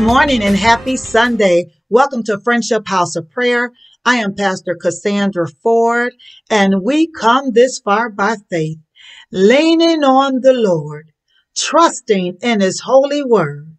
Morning and happy Sunday. Welcome to Friendship House of Prayer. I am Pastor Cassandra Ford, and we come this far by faith, leaning on the Lord, trusting in His holy word.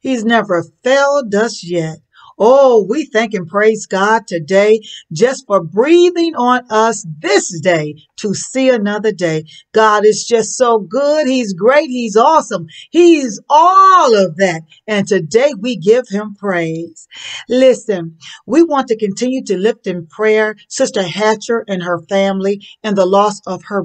He's never failed us yet. Oh, we thank and praise God today just for breathing on us this day to see another day. God is just so good. He's great. He's awesome. He's all of that. And today we give him praise. Listen, we want to continue to lift in prayer Sister Hatcher and her family and the loss of her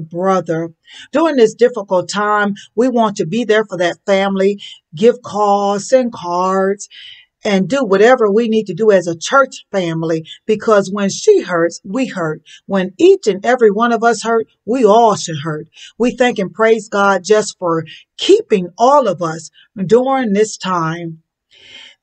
brother. During this difficult time, we want to be there for that family, give calls, send cards, and do whatever we need to do as a church family because when she hurts, we hurt. When each and every one of us hurt, we all should hurt. We thank and praise God just for keeping all of us during this time.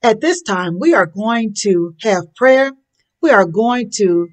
At this time, we are going to have prayer. We are going to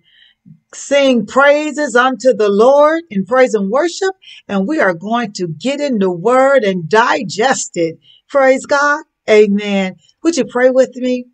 sing praises unto the Lord in praise and worship, and we are going to get in the word and digest it. Praise God. Amen. Would you pray with me?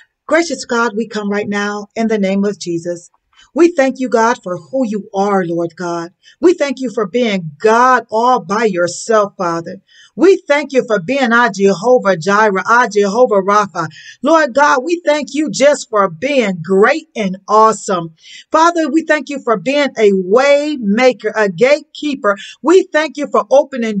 Gracious God, we come right now in the name of Jesus. We thank you, God, for who you are, Lord God. We thank you for being God all by yourself, Father. We thank you for being our Jehovah Jireh, our Jehovah Rapha. Lord God, we thank you just for being great and awesome. Father, we thank you for being a way maker, a gatekeeper. We thank you for opening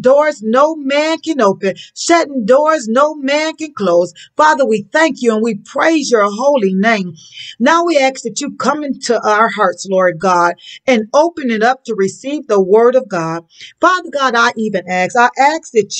doors no man can open, shutting doors no man can close. Father, we thank you and we praise your holy name. Now we ask that you come into our hearts, Lord God, and open it up to receive the word of God. Father God, I even ask, I ask that you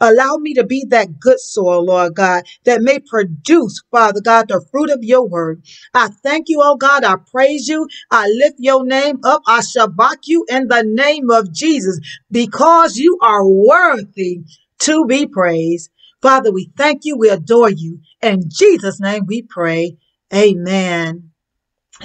allow me to be that good soil, Lord God, that may produce, Father God, the fruit of your word. I thank you, oh God. I praise you. I lift your name up. I shabach you in the name of Jesus because you are worthy to be praised. Father, we thank you. We adore you. In Jesus' name we pray. Amen.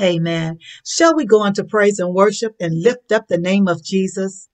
Amen. Shall we go into praise and worship and lift up the name of Jesus?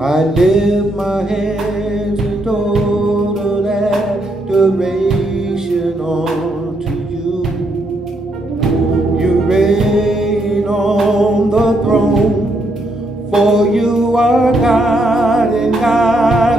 I lift my hands in total adoration unto you. You reign on the throne, for you are God and God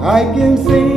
I can sing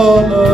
known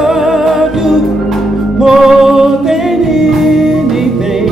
love you more than anything.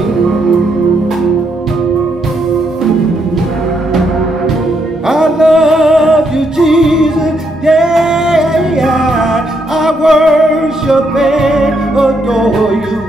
I love you, Jesus. Yeah, yeah. I worship and adore you.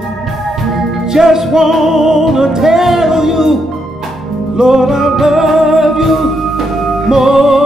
Just wanna tell you, Lord, I love you more.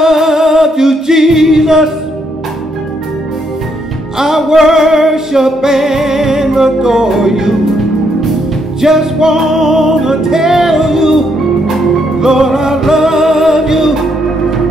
Love you, Jesus. I worship and adore you. Just wanna tell you, Lord, I love you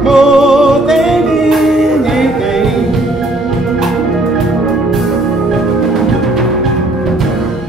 more than anything.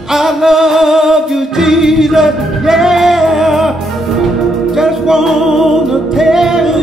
I love you, Jesus, yeah. Just wanna tell you,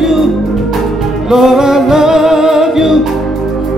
Lord, I love you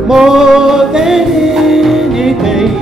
more than anything.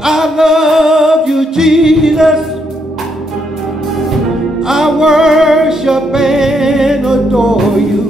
I love you, Jesus. I worship and adore you.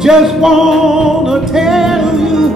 Just wanna tell you,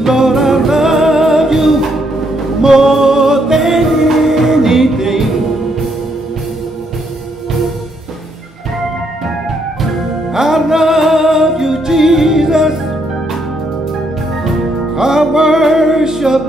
Lord, I love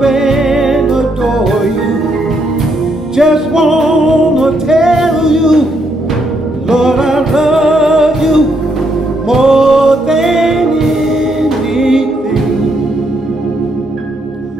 and adore you. Just wanna tell you, Lord, I love you more than anything.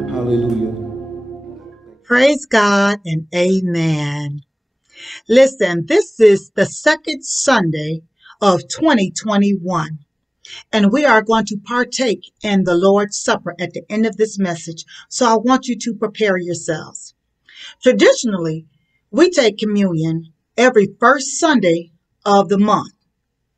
Hallelujah. Praise God and amen. Listen, this is the second Sunday of 2021, and we are going to partake in the Lord's Supper at the end of this message. So I want you to prepare yourselves. Traditionally, we take communion every first Sunday of the month,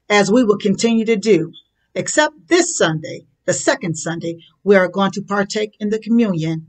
as we will continue to do, except this Sunday, the second Sunday, we are going to partake in the communion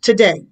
today.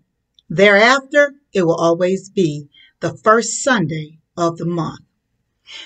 Thereafter, it will always be the first Sunday of the month.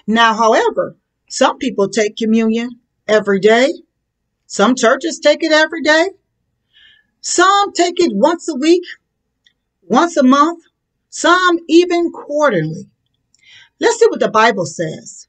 Now, however, some people take communion every day. Some churches take it every day. Some take it once a week, once a month, some even quarterly. Let's see what the Bible says.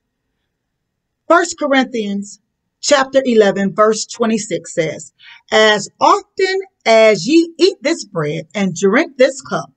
1 Corinthians chapter 11 verse 26 says, As often as ye eat this bread and drink this cup,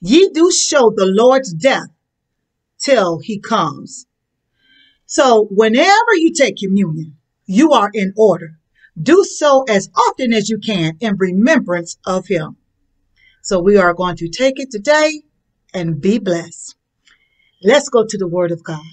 ye do show the Lord's death till he comes. So whenever you take communion, you are in order. Do so as often as you can in remembrance of him. So we are going to take it today and be blessed. Let's go to the word of God.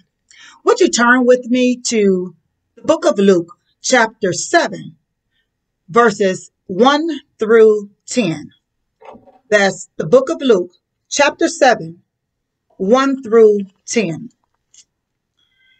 Would you turn with me to the book of Luke, chapter 7, verses 1 through 10. That's the book of Luke, chapter 7, 1 through 10.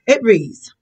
It reads,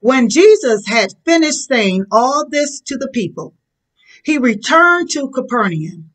When Jesus had finished saying all this to the people, he returned to Capernaum.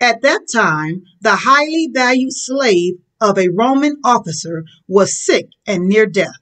At that time, the highly valued slave of a Roman officer was sick and near death.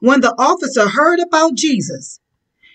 When the officer heard about Jesus,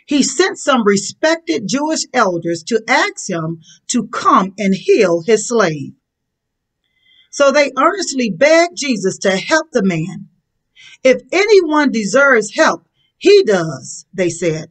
he sent some respected Jewish elders to ask him to come and heal his slave. So they earnestly begged Jesus to help the man. If anyone deserves help, he does, they said.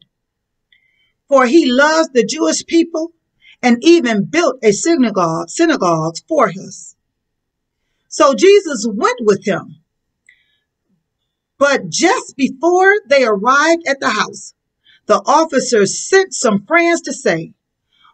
For he loves the Jewish people and even built a synagogue, synagogue for us. So Jesus went with him. But just before they arrived at the house, the officers sent some friends to say,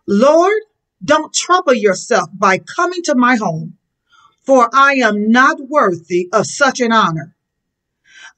Lord, don't trouble yourself by coming to my home, for I am not worthy of such an honor.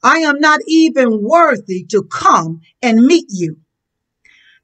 I am not even worthy to come and meet you.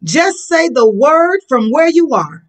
Just say the word from where you are,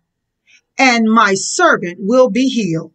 and my servant will be healed.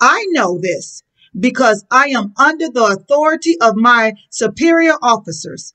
I know this because I am under the authority of my superior officers,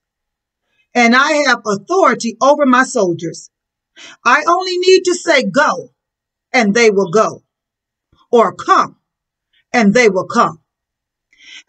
and I have authority over my soldiers. I only need to say go, and they will go, or come, and they will come.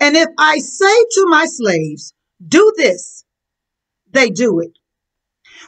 And if I say to my slaves, do this, they do it.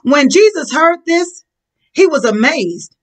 When Jesus heard this, he was amazed.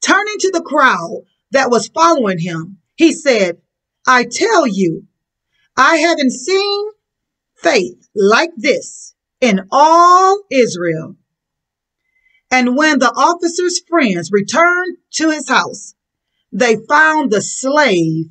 Turning to the crowd that was following him, he said, I tell you, I haven't seen faith like this in all Israel. And when the officer's friends returned to his house, they found the slave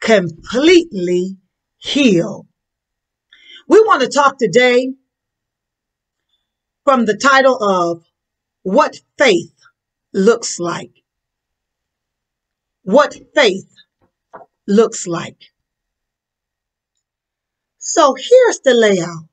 completely healed. We want to talk today from the title of What Faith Looks Like. What faith looks like. So here's the layout.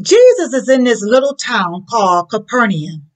Jesus is in this little town called Capernaum.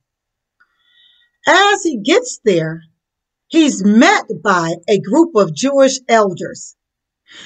As he gets there, he's met by a group of Jewish elders.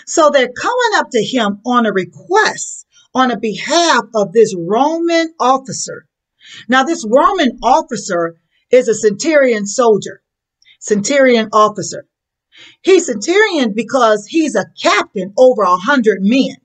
So they're coming up to him on a request on a behalf of this Roman officer. Now, this Roman officer is a centurion soldier, centurion officer. He's centurion because he's a captain over a hundred men.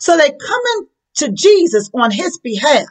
So they coming to Jesus on his behalf.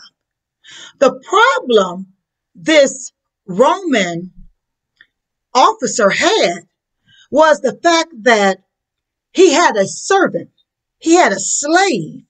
The problem this Roman officer had was the fact that he had a servant, he had a slave,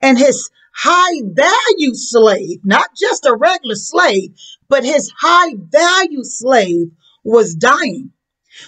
and his high value slave, not just a regular slave, but his high value slave was dying.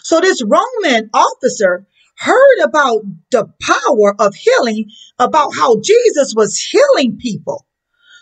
So this Roman officer heard about the power of healing, about how Jesus was healing people.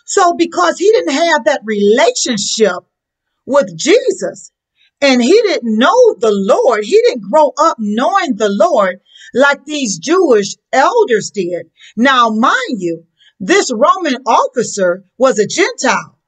So because he didn't have that relationship with Jesus and he didn't know the Lord, he didn't grow up knowing the Lord like these Jewish elders did. Now, mind you, this Roman officer was a Gentile.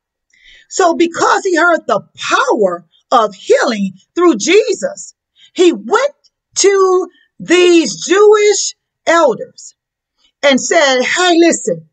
So because he heard the power of healing through Jesus, he went to these Jewish elders and said, Hey, listen,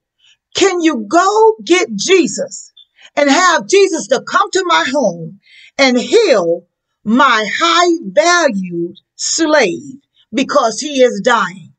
can you go get Jesus and have Jesus to come to my home and heal my high valued slave because he is dying?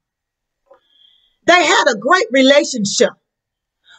They had a great relationship.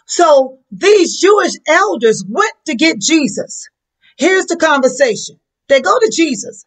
So these Jewish elders went to get Jesus. Here's the conversation. They go to Jesus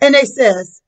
and they says,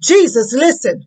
Jesus, listen,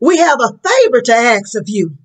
we have a favor to ask of you.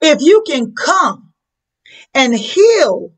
If you can come and heal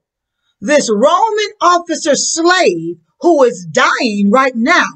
this Roman officer slave who is dying right now.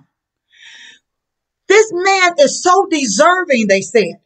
This man is so deserving, they said.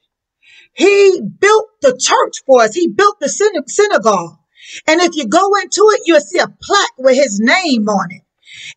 He built the church for us. He built the synagogue. And if you go into it, you'll see a plaque with his name on it.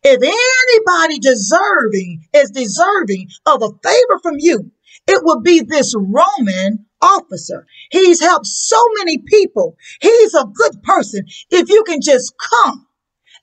If anybody deserving is deserving of a favor from you, it would be this Roman officer. He's helped so many people. He's a good person. If you can just come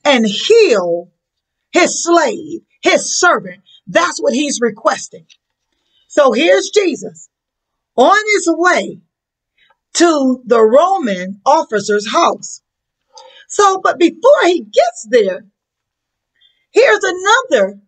and heal his slave, his servant, that's what he's requesting. So here's Jesus on his way to the Roman officer's house. So, but before he gets there, Here's another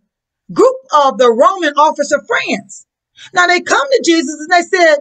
group of the Roman officer friends. Now they come to Jesus and they said,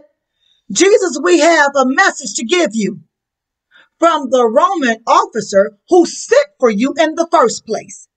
Jesus, we have a message to give you from the Roman officer who sent for you in the first place.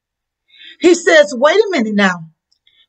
He says, wait a minute now.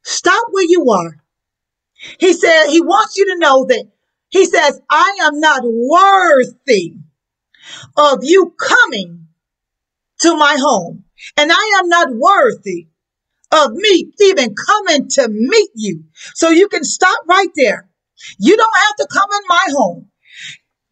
Stop where you are. He said, he wants you to know that he says, I am not worthy of you coming to my home and I am not worthy of me even coming to meet you. So you can stop right there. You don't have to come in my home.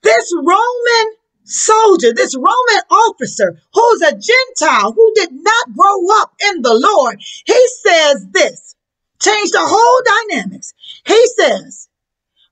This Roman soldier, this Roman officer who's a Gentile who did not grow up in the Lord, he says this, change the whole dynamics. He says,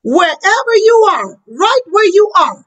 wherever you are, right where you are,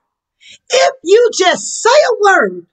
if you just say a word,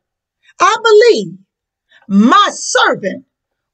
I believe my servant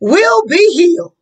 will be healed.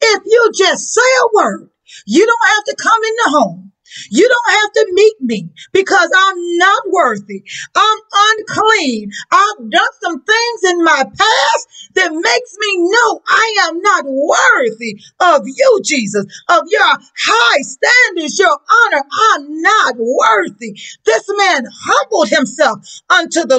If you just say a word, you don't have to come in the home. You don't have to meet me because I'm not worthy. I'm unclean. I've done some things in my past that makes me know I am not worthy of you, Jesus, of your high standards, your honor. I'm not worthy. This man humbled himself unto the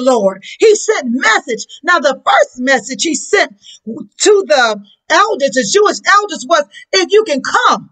Lord. He sent message. Now, the first message he sent to the elders, the Jewish elders was, if you can come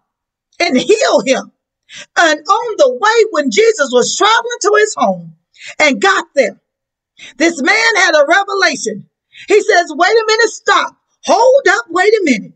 and heal him And on the way, when Jesus was traveling to his home and got there, this man had a revelation. He says, wait a minute, stop. Hold up, wait a minute.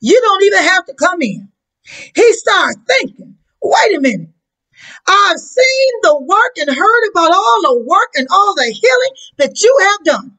You don't even have to come in. He started thinking, wait a minute. I've seen the work and heard about all the work and all the healing that you have done.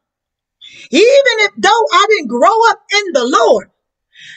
Even if though I didn't grow up in the Lord,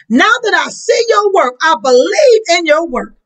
now that I see your work, I believe in your work.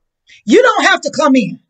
You don't have to come in.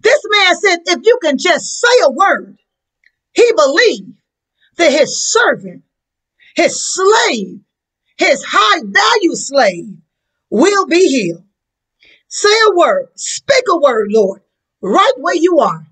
This man said, if you can just say a word, he believed that his servant, his slave, his high value slave will be healed. Say a word, speak a word, Lord, right where you are.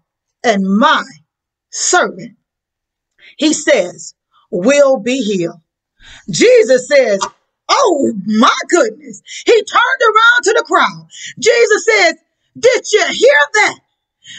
And my servant, he says, will be healed. Jesus says, Oh my goodness. He turned around to the crowd. Jesus says, Did you hear that?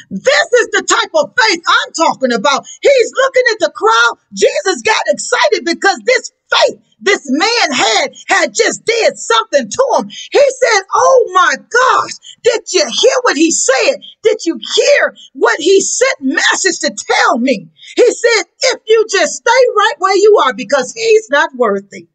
This is the type of faith I'm talking about. He's looking at the crowd. Jesus got excited because this faith this man had had just did something to him. He said, "Oh my gosh, did you hear what he said? Did you hear what he sent message to tell me?" He said, "If you just stay right where you are because he's not worthy."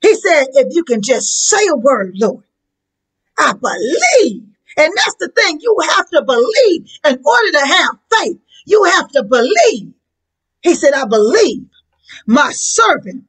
He said, "If you can just say a word, Lord, I believe." And that's the thing, you have to believe in order to have faith. You have to believe. He said, I believe my servant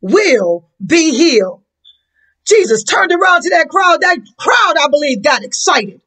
will be healed. Jesus turned around to that crowd. That crowd, I believe, got excited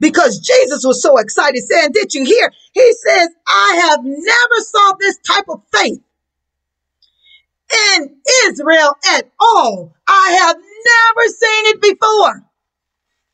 because Jesus was so excited, saying, Did you hear? He says, I have never saw this type of faith in Israel at all. I have never seen it before.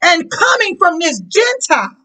And coming from this Gentile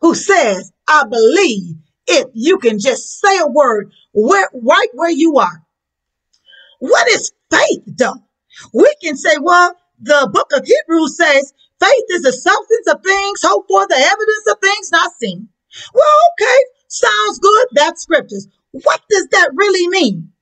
who says, I believe if you can just say a word where, right where you are. What is faith though? We can say, well, the book of Hebrews says faith is the substance of things hoped for, the evidence of things not seen. Well, okay, sounds good. That's scriptures. What does that really mean?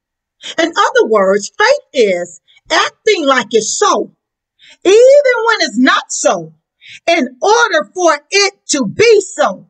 In other words, faith is acting like it's so, even when it's not so, in order for it to be so.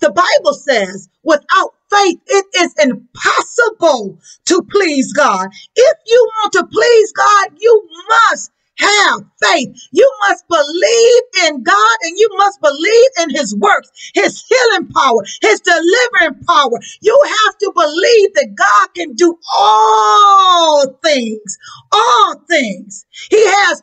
The Bible says, without faith, it is impossible to please God. If you want to please God, you must have faith. You must believe in God and you must believe in his works, his healing power, his delivering power. You have to believe that God can do all things, all things. He has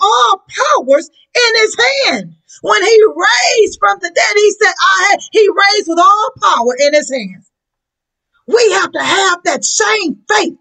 all powers in his hand. When he raised from the dead, he said, I had, he raised with all power in his hands. We have to have that same faith.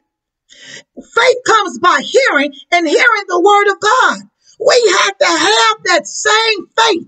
Faith comes by hearing and hearing the word of God. We have to have that same faith.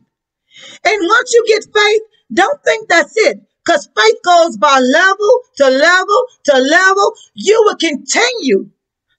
And once you get faith, don't think that's it. Because faith goes by level to level to level. You will continue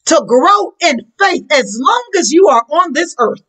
to grow in faith as long as you are on this earth.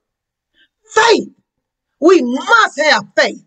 Faith. We must have faith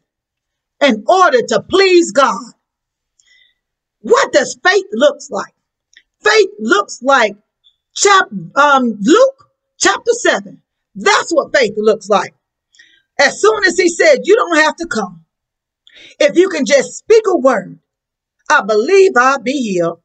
in order to please God. What does faith looks like? Faith looks like chap, um, Luke chapter 7. That's what faith looks like. As soon as he said, You don't have to come. If you can just speak a word, I believe I'll be healed.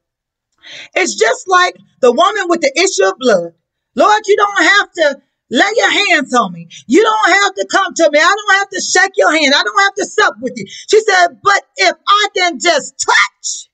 It's just like the woman with the issue of blood. Lord, you don't have to lay your hands on me. You don't have to come to me. I don't have to shake your hand. I don't have to sup with you. She said, But if I can just touch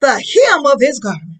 the hem of his garment,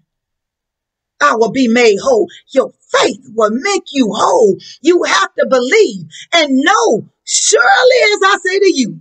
I will be made whole. Your faith will make you whole. You have to believe and know, surely as I say to you,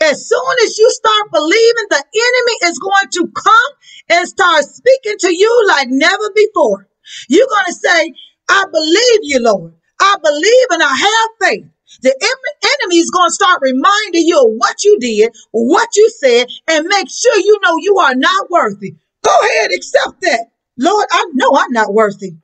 as soon as you start believing, the enemy is going to come and start speaking to you like never before. You're going to say, I believe you, Lord. I believe and I have faith. The enemy is going to start reminding you of what you did, what you said, and make sure you know you are not worthy. Go ahead, accept that. Lord, I know I'm not worthy.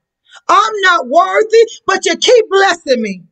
I'm not worthy, but you keep blessing me.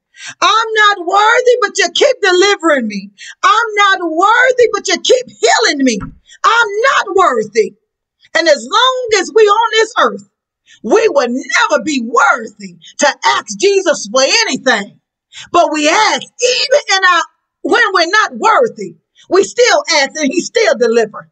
I'm not worthy, but you keep delivering me. I'm not worthy, but you keep healing me. I'm not worthy. And as long as we on this earth, we will never be worthy to ask Jesus for anything. But we ask, even in our when we're not worthy, we still ask and he still deliver.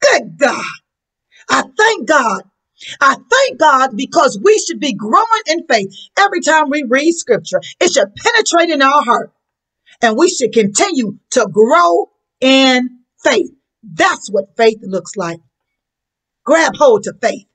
Good God. I thank God. I thank God because we should be growing in faith every time we read scripture. It should penetrate in our heart and we should continue to grow in faith. That's what faith looks like. Grab hold to faith.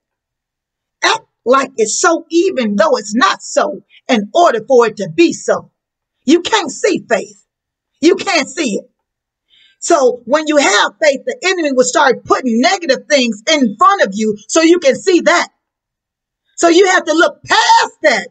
Act like it's so even though it's not so in order for it to be so. You can't see faith. You can't see it. So when you have faith, the enemy will start putting negative things in front of you so you can see that. So you have to look past that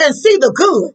and see the good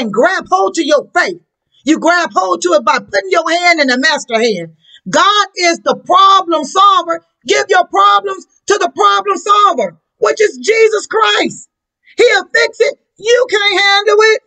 and grab hold to your faith. You grab hold to it by putting your hand in the master hand. God is the problem solver. Give your problems to the problem solver, which is Jesus Christ. He'll fix it. You can't handle it.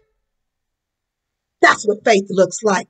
That's what faith looks like.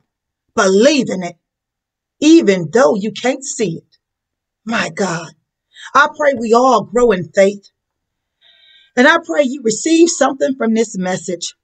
Believe in it, even though you can't see it. My God, I pray we all grow in faith. And I pray you receive something from this message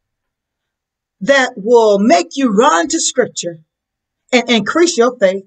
that will make you run to scripture and increase your faith.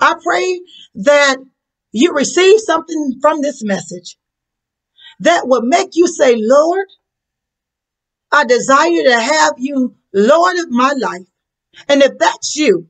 I pray that you receive something from this message that will make you say, Lord, I desire to have you Lord of my life. And if that's you,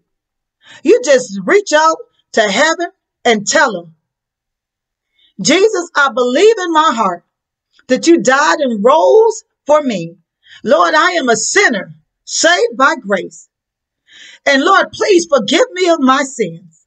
you just reach out to heaven and tell him, Jesus, I believe in my heart that you died and rose for me. Lord, I am a sinner saved by grace. And Lord, please forgive me of my sins.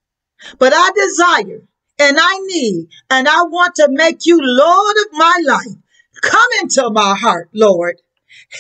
But I desire and I need and I want to make you Lord of my life. Come into my heart, Lord.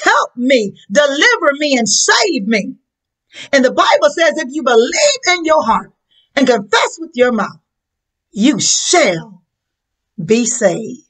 Help me, deliver me, and save me. And the Bible says, if you believe in your heart and confess with your mouth, you shall be saved.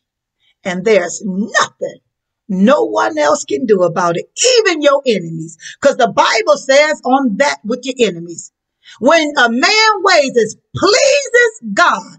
And there's nothing no one else can do about it, even your enemies. Because the Bible says on that with your enemies, when a man ways pleases God,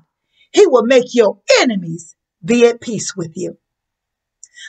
he will make your enemies be at peace with you.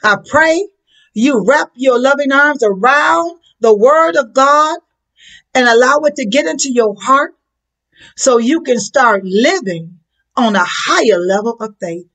I pray you wrap your loving arms around the word of God and allow it to get into your heart so you can start living on a higher level of faith.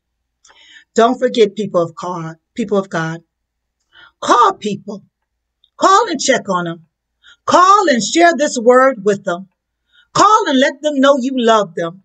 Don't forget people of God, people of God. Call people. Call and check on them. Call and share this word with them. Call and let them know you love them.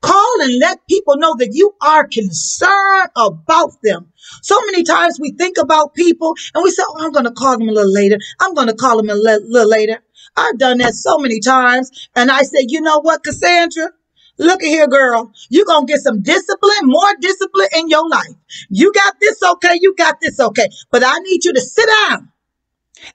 Call and let people know that you are concerned about them. So many times we think about people and we say, oh, I'm going to call them a little later. I'm going to call them a little later. I've done that so many times. And I said, you know what, Cassandra? Look at here, girl. You're going to get some discipline, more discipline in your life. You got this okay. You got this okay. But I need you to sit down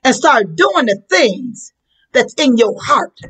and start doing the things that's in your heart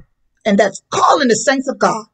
and that's calling the saints of God.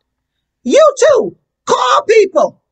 You too. Call people.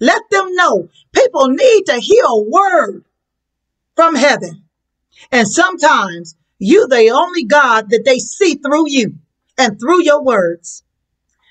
Let them know. People need to hear a word from heaven. And sometimes you the only God that they see through you and through your words.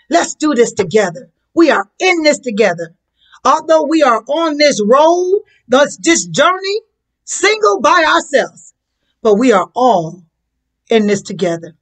Let's do this together. We are in this together. Although we are on this road, this, this journey, single by ourselves, but we are all in this together.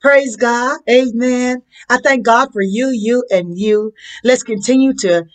Praise God. Amen. I thank God for you, you, and you. Let's continue to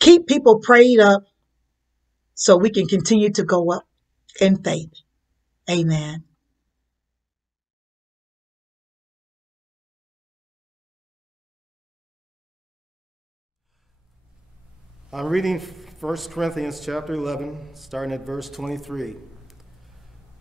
keep people prayed up so we can continue to go up in faith. Amen. I'm reading 1 Corinthians chapter 11, starting at verse 23.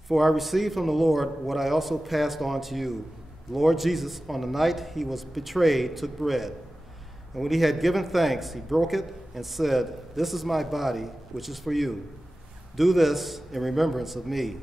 For I received from the Lord what I also passed on to you Lord Jesus, on the night he was betrayed, took bread. And when he had given thanks, he broke it and said, This is my body, which is for you. Do this in remembrance of me.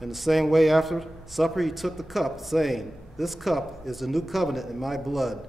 In the same way, after supper, he took the cup, saying, This cup is the new covenant in my blood.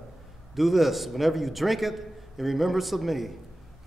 Do this whenever you drink it in remembrance of me.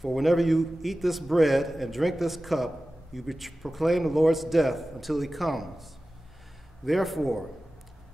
For whenever you eat this bread and drink this cup, you proclaim the Lord's death until he comes. Therefore,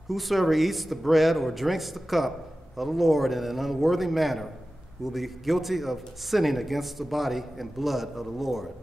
Whosoever eats the bread or drinks the cup of the Lord in an unworthy manner will be guilty of sinning against the body and blood of the Lord.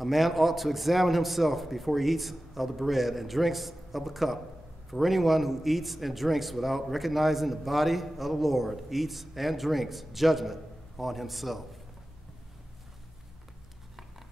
A man ought to examine himself before he eats of the bread and drinks of the cup. For anyone who eats and drinks without recognizing the body of the Lord eats and drinks judgment on himself.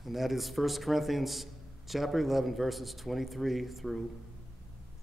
And that is 1 Corinthians chapter 11 verses 23 through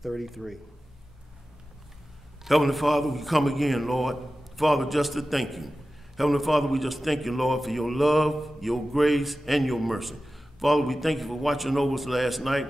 33. Heavenly Father, we come again, Lord. Father, just to thank you. Heavenly Father, we just thank you, Lord, for your love, your grace, and your mercy. Father, we thank you for watching over us last night,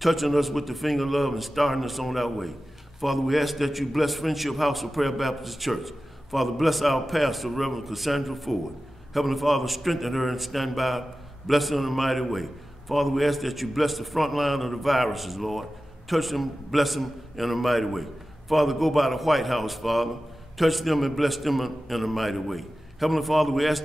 touching us with the finger of love and starting us on our way. Father, we ask that you bless Friendship House of Prayer Baptist Church. Father, bless our pastor, Reverend Cassandra Ford. Heavenly Father, strengthen her and stand by, bless her in a mighty way. Father, we ask that you bless the front line of the viruses, Lord. Touch them, bless them in a mighty way. Father, go by the White House, Father. Touch them and bless them in a mighty way. Heavenly Father, we ask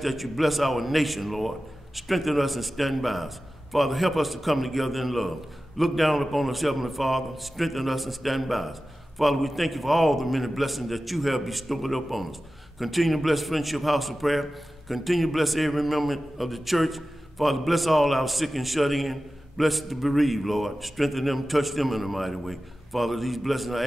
that you bless our nation, Lord. Strengthen us and stand by us. Father, help us to come together in love. Look down upon us, Heavenly Father. Strengthen us and stand by us. Father, we thank you for all the many blessings that you have bestowed upon us. Continue to bless Friendship House of Prayer. Continue to bless every member of the church. Father, bless all our sick and shut in. Bless the bereaved, Lord. Strengthen them, touch them in a mighty way. Father, these blessings I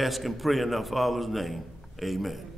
ask and pray in our Father's name. Amen.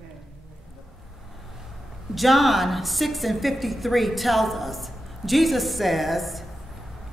John 6 and 53 tells us, Jesus says,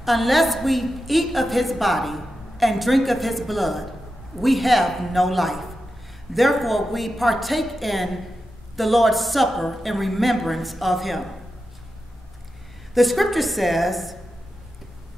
Unless we eat of his body and drink of his blood, we have no life. Therefore, we partake in the Lord's Supper in remembrance of him. The scripture says,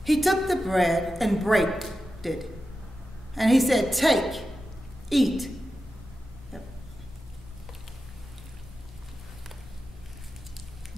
He took the bread and broke it, and he said, Take, eat.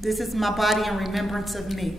This is my body in remembrance of me.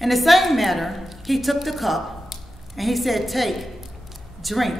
In the same manner, he took the cup and he said, Take, drink.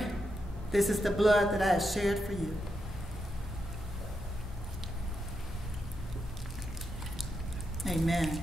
This is the blood that I have shed for you. Amen.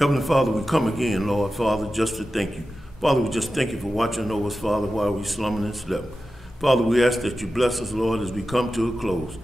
Heavenly Father, we come again, Lord Father, just to thank you. Father, we just thank you for watching over us, Father, while we slumbering and slept. Father, we ask that you bless us, Lord, as we come to a close.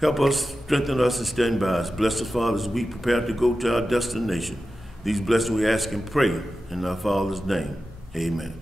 Help us, strengthen us, and stand by us. Bless us, Father, as we prepare to go to our destination. These blessings we ask and pray in our Father's name. Amen.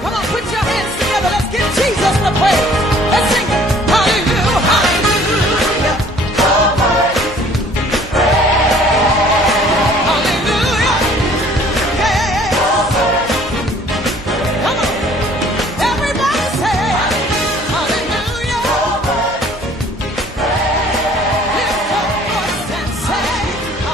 Come on, put your hands together. Let's give Jesus the praise.